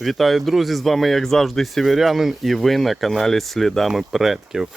Вітаю, друзі! З вами, як завжди, Сіверянин, і ви на каналі Слідами предків.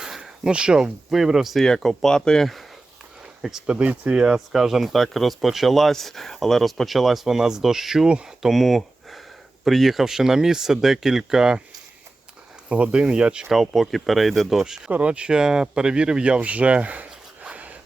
Ну що, вибрався я копати. Експедиція, скажімо так, розпочалась, але розпочалась вона з дощу, тому, приїхавши на місце, декілька годин я чекав, поки перейде дощ. Коротше, перевірив я вже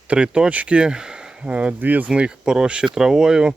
три точки, е, дві з них порощі травою,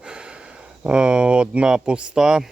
е, одна пуста.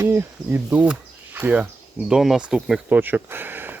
І йду ще до наступних точок.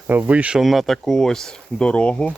Вийшов на таку ось дорогу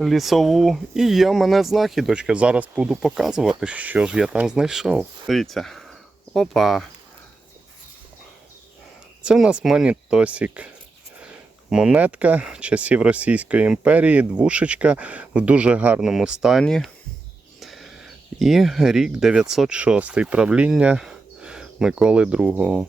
лісову. І є в мене знахідочка. Зараз буду показувати, що ж я там знайшов. Дивіться. Опа. Це в нас манітосик. Монетка часів Російської імперії, двушечка в дуже гарному стані. І рік 906 правління Миколи II.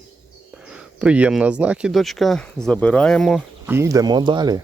Приємна знахідочка, забираємо і йдемо далі.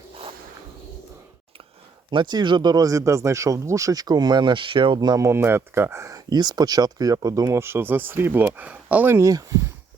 На цій же дорозі, де знайшов двушечку, в мене ще одна монетка. І спочатку я подумав, що це срібло. Але ні,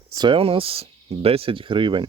це у нас 10 гривень.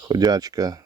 Ходячка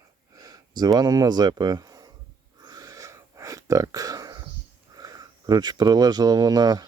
з Іваном Мазепою. Так. Коротше, пролежала вона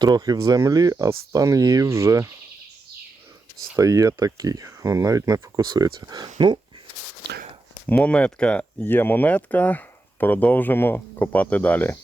трохи в землі, а стан її вже стає такий. О, навіть не фокусується. Ну, монетка є монетка. Продовжимо копати далі.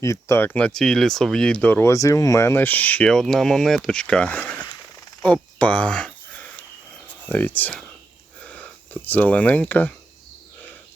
І так, на цій лісовій дорозі в мене ще одна монеточка. Опа. Дивіться. Тут зелененька,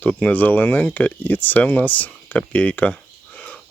тут не зелененька, і це в нас копійка.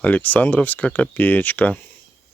Олександровська копієчка.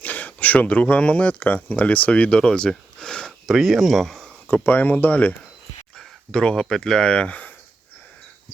Ну що, друга монетка на лісовій дорозі. Приємно. Копаємо далі. Дорога петляє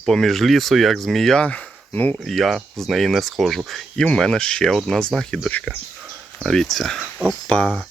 поміж лісу, як змія. Ну, я з неї не схожу. І в мене ще одна знахідочка. Дивіться. Опа.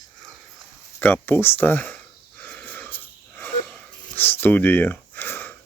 Капуста. Студією.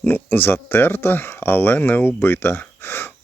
Ну, затерта, але не убита.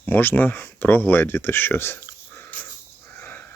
Можна прогледіти щось.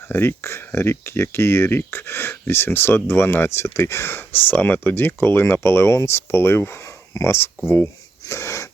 Рік, рік, який рік? 812. Саме тоді, коли Наполеон спалив Москву.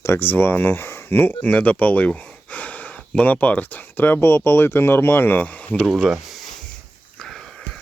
Так звану. Ну, не допалив. Бонапарт, треба було палити нормально, друже.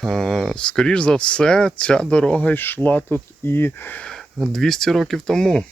Е, Скоріш за все, ця дорога йшла тут і 200 років тому.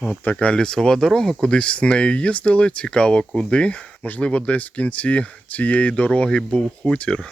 От така лісова дорога, кудись нею їздили, цікаво куди. Можливо, десь в кінці цієї дороги був хутір,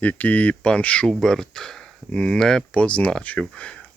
який пан Шуберт не позначив.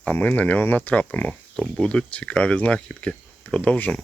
А ми на нього натрапимо. То будуть цікаві знахідки. Продовжимо.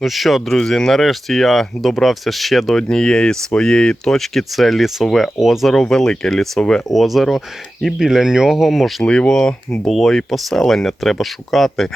Ну що, друзі, нарешті я добрався ще до однієї своєї точки. Це лісове озеро, велике лісове озеро. І біля нього, можливо, було і поселення. Треба шукати.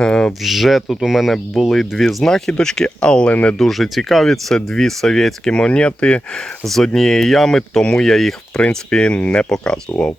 Е, вже тут у мене були дві знахідочки, але не дуже цікаві. Це дві совєтські монети з однієї ями, тому я їх, в принципі, не показував.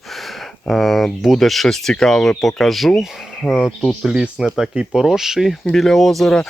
Е, Буде щось цікаве, покажу. Е, Тут ліс не такий поросший біля озера.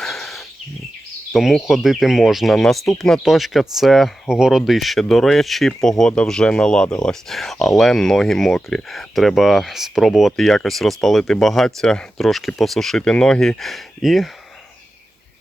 Тому ходити можна. Наступна точка це городище. До речі, погода вже наладилась, але ноги мокрі. Треба спробувати якось розпалити багаття, трошки посушити ноги і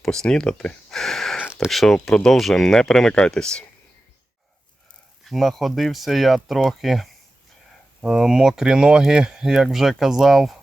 поснідати. Так що продовжуємо, не примикайтесь. Находився я трохи е, мокрі ноги, як вже казав.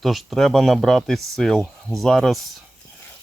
Тож треба набрати сил. Зараз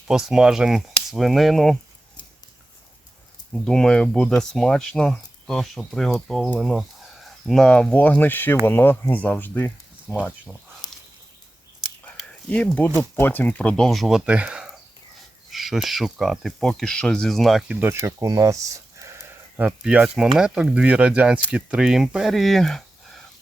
посмажимо свинину. Думаю, буде смачно. То, що приготовлено на вогнищі, воно завжди смачно. І буду потім продовжувати щось шукати. Поки що зі знахідочок у нас 5 монеток, 2 радянські, 3 імперії.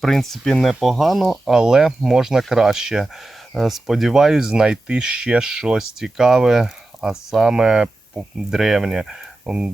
Принципі, непогано, але можна краще. Е, Сподіваюсь, знайти ще щось цікаве, а саме древнє.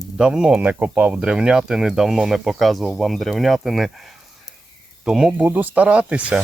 Давно не копав древнятини, давно не показував вам древнятини. Тому буду старатися.